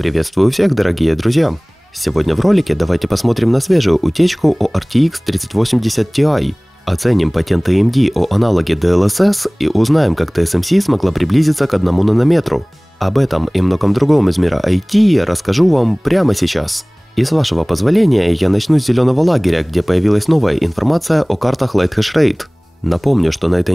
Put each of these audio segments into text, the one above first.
Приветствую всех, дорогие друзья! Сегодня в ролике давайте посмотрим на свежую утечку о RTX 3080 Ti, оценим патент AMD о аналоге DLSS и узнаем, как TSMC смогла приблизиться к одному нанометру. Об этом и многом другом из мира IT я расскажу вам прямо сейчас. И с вашего позволения я начну с зеленого лагеря, где появилась новая информация о картах Light Hash Rate. Напомню, что на этой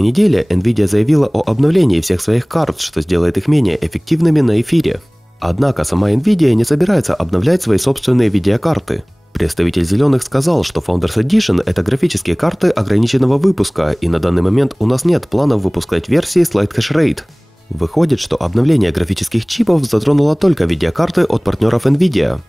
неделе Nvidia заявила о обновлении всех своих карт, что сделает их менее эффективными на эфире. Однако сама Nvidia не собирается обновлять свои собственные видеокарты. Представитель зеленых сказал, что Founders Edition – это графические карты ограниченного выпуска, и на данный момент у нас нет планов выпускать версии с Light Hash Rate. Выходит, что обновление графических чипов затронуло только видеокарты от партнеров Nvidia.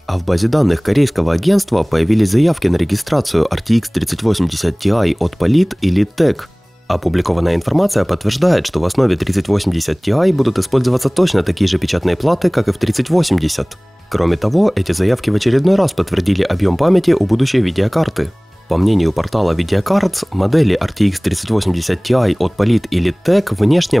А в базе данных корейского агентства появились заявки на регистрацию RTX 3080 Ti от Polit и LeadTech – Опубликованная информация подтверждает, что в основе 3080 Ti будут использоваться точно такие же печатные платы, как и в 3080. Кроме того, эти заявки в очередной раз подтвердили объем памяти у будущей видеокарты. По мнению портала Videocards, модели RTX 3080 Ti от Polit и Litec внешне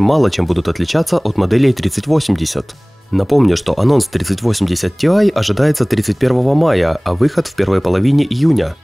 мало чем будут отличаться от моделей 3080. Напомню, что анонс 3080 Ti ожидается 31 мая, а выход в первой половине июня.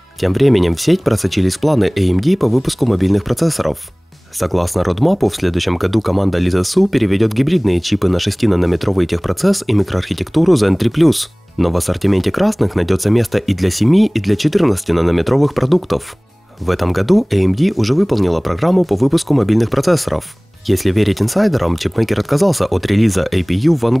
Тем временем в сеть просочились планы AMD по выпуску мобильных процессоров. Согласно родмапу, в следующем году команда Liza переведет гибридные чипы на 6-нанометровый техпроцесс и микроархитектуру Zen 3+. Но в ассортименте красных найдется место и для 7, и для 14-нанометровых продуктов. В этом году AMD уже выполнила программу по выпуску мобильных процессоров. Если верить инсайдерам, чипмейкер отказался от релиза APU Van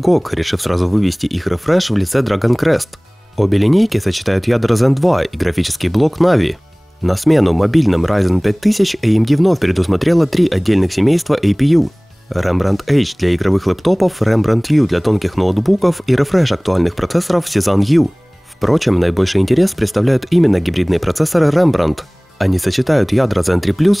Gogh, решив сразу вывести их рефреш в лице Dragon Crest – Обе линейки сочетают ядра Zen 2 и графический блок Navi. На смену мобильным Ryzen 5000 AMD вновь предусмотрела три отдельных семейства APU. Rembrandt H для игровых лэптопов, Rembrandt U для тонких ноутбуков и рефреш актуальных процессоров Cezanne U. Впрочем, наибольший интерес представляют именно гибридные процессоры Rembrandt. Они сочетают ядра Zen 3 Plus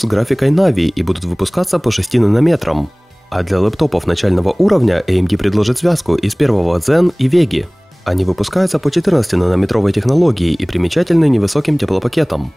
с графикой Navi и будут выпускаться по 6 нанометрам. А для лэптопов начального уровня AMD предложит связку из первого Zen и Vega. Они выпускаются по 14-нанометровой технологии и примечательны невысоким теплопакетом.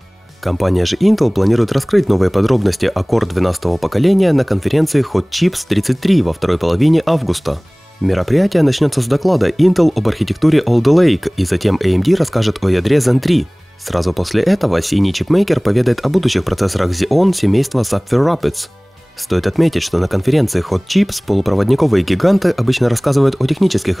Компания же Intel планирует раскрыть новые подробности о Core 12 поколения на конференции Hot Chips 33 во второй половине августа. Мероприятие начнется с доклада Intel об архитектуре Alder Lake, и затем AMD расскажет о ядре Zen 3. Сразу после этого синий чипмейкер поведает о будущих процессорах Xeon семейства Sapphire Rapids – Стоит отметить, что на конференции Hot Chips полупроводниковые гиганты обычно рассказывают о технических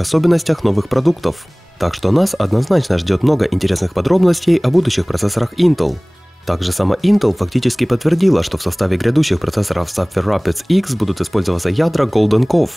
особенностях новых продуктов. Так что нас однозначно ждет много интересных подробностей о будущих процессорах Intel. Также сама Intel фактически подтвердила, что в составе грядущих процессоров Sapphire Rapids X будут использоваться ядра Golden Cove.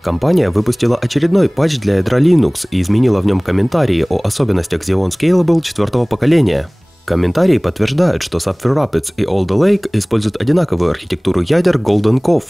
Компания выпустила очередной патч для ядра Linux и изменила в нем комментарии о особенностях Xeon Scalable четвертого поколения. Комментарии подтверждают, что Sapphire Rapids и Alder Lake используют одинаковую архитектуру ядер Golden Cove.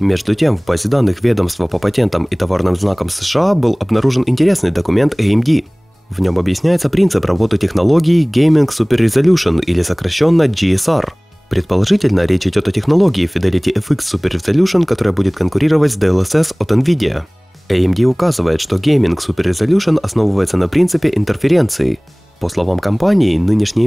Между тем, в базе данных ведомства по патентам и товарным знакам США был обнаружен интересный документ AMD. В нем объясняется принцип работы технологии Gaming Super Resolution или сокращенно GSR. Предположительно, речь идет о технологии Fidelity FX Super Resolution, которая будет конкурировать с DLSS от NVIDIA. AMD указывает, что Gaming Super Resolution основывается на принципе интерференции. По словам компании, нынешние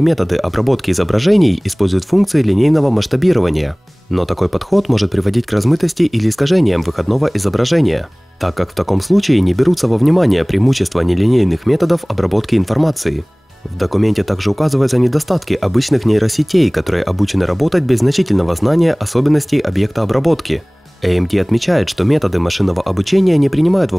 методы обработки изображений используют функции линейного масштабирования. Но такой подход может приводить к размытости или искажениям выходного изображения, так как в таком случае не берутся во внимание преимущества нелинейных методов обработки информации. В документе также указываются недостатки обычных нейросетей, которые обучены работать без значительного знания особенностей объекта обработки. AMD отмечает, что методы машинного обучения не принимают во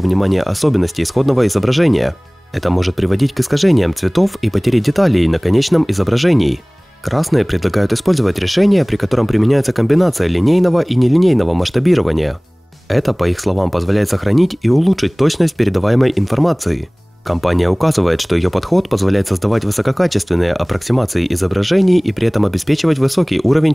внимание особенности исходного изображения, это может приводить к искажениям цветов и потере деталей на конечном изображении. Красные предлагают использовать решение, при котором применяется комбинация линейного и нелинейного масштабирования. Это, по их словам, позволяет сохранить и улучшить точность передаваемой информации. Компания указывает, что ее подход позволяет создавать высококачественные аппроксимации изображений и при этом обеспечивать высокий уровень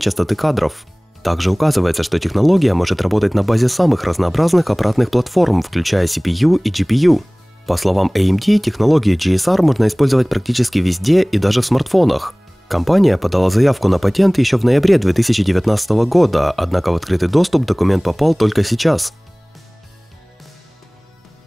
частоты кадров. Также указывается, что технология может работать на базе самых разнообразных аппаратных платформ, включая CPU и GPU. По словам AMD, технологию GSR можно использовать практически везде и даже в смартфонах. Компания подала заявку на патент еще в ноябре 2019 года, однако в открытый доступ документ попал только сейчас.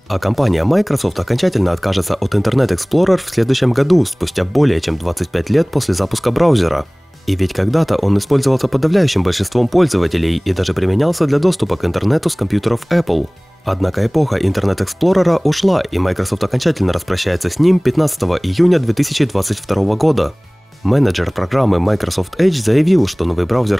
А компания Microsoft окончательно откажется от Internet Explorer в следующем году, спустя более чем 25 лет после запуска браузера. И ведь когда-то он использовался подавляющим большинством пользователей и даже применялся для доступа к интернету с компьютеров Apple. Однако эпоха Explorer ушла, и Microsoft окончательно распрощается с ним 15 июня 2022 года. Менеджер программы Microsoft Edge заявил, что новый браузер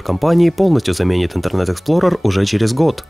компании полностью заменит Internet Explorer уже через год.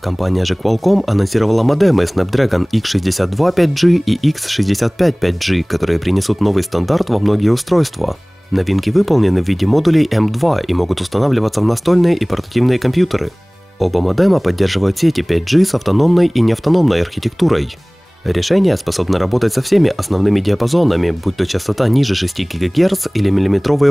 Компания же Qualcomm анонсировала модемы Snapdragon X62 5G и X65 5G, которые принесут новый стандарт во многие устройства. Новинки выполнены в виде модулей M2 и могут устанавливаться в настольные и портативные компьютеры. Оба модема поддерживают сети 5G с автономной и неавтономной архитектурой. Решение способно работать со всеми основными диапазонами, будь то частота ниже 6 ГГц или миллиметровые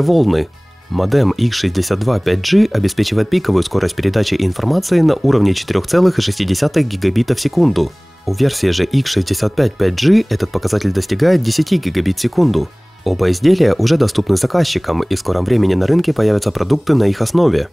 волны, Модем X62 5G обеспечивает пиковую скорость передачи информации на уровне 4,6 гигабита в секунду. У версии же X65 5G этот показатель достигает 10 гигабит в секунду. Оба изделия уже доступны заказчикам, и в скором времени на рынке появятся продукты на их основе.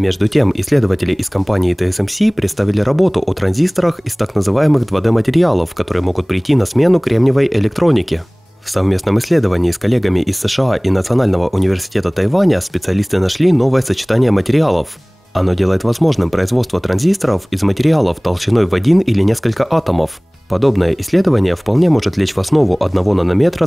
Между тем, исследователи из компании TSMC представили работу о транзисторах из так называемых 2D-материалов, которые могут прийти на смену кремниевой электронике. В совместном исследовании с коллегами из США и Национального университета Тайваня специалисты нашли новое сочетание материалов. Оно делает возможным производство транзисторов из материалов толщиной в один или несколько атомов. Подобное исследование вполне может лечь в основу 1 нанометра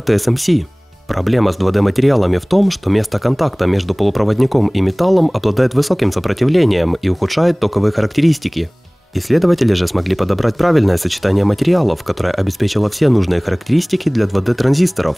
TSMC. Проблема с 2D-материалами в том, что место контакта между полупроводником и металлом обладает высоким сопротивлением и ухудшает токовые характеристики. Исследователи же смогли подобрать правильное сочетание материалов, которое обеспечило все нужные характеристики для 2D-транзисторов.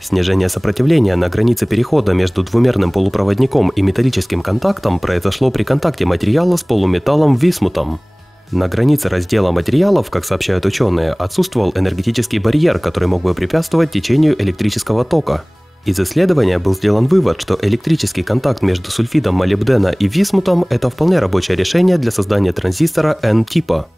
Снижение сопротивления на границе перехода между двумерным полупроводником и металлическим контактом произошло при контакте материала с полуметаллом-висмутом. На границе раздела материалов, как сообщают ученые, отсутствовал энергетический барьер, который мог бы препятствовать течению электрического тока. Из исследования был сделан вывод, что электрический контакт между сульфидом молибдена и висмутом – это вполне рабочее решение для создания транзистора N-типа.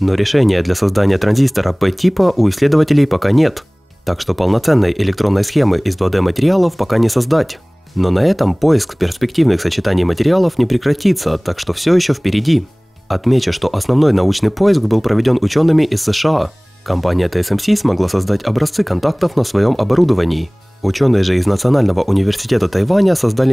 Но решения для создания транзистора P-типа у исследователей пока нет. Так что полноценной электронной схемы из 2D материалов пока не создать. Но на этом поиск перспективных сочетаний материалов не прекратится, так что все еще впереди. Отмечу, что основной научный поиск был проведен учеными из США. Компания TSMC смогла создать образцы контактов на своем оборудовании – Ученые же из Национального университета Тайваня создали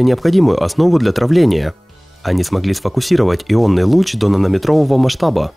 необходимую основу для травления. Они смогли сфокусировать ионный луч до нанометрового масштаба.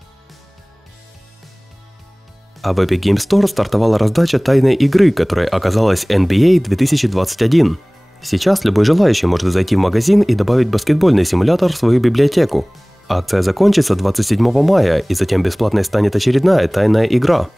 А в Epic Game Store стартовала раздача тайной игры, которая оказалась NBA 2021. Сейчас любой желающий может зайти в магазин и добавить баскетбольный симулятор в свою библиотеку. Акция закончится 27 мая, и затем бесплатной станет очередная тайная игра.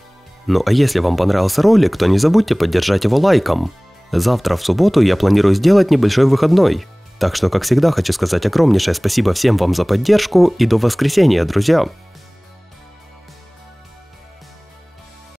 Ну а если вам понравился ролик, то не забудьте поддержать его лайком. Завтра, в субботу, я планирую сделать небольшой выходной. Так что, как всегда, хочу сказать огромнейшее спасибо всем вам за поддержку и до воскресенья, друзья!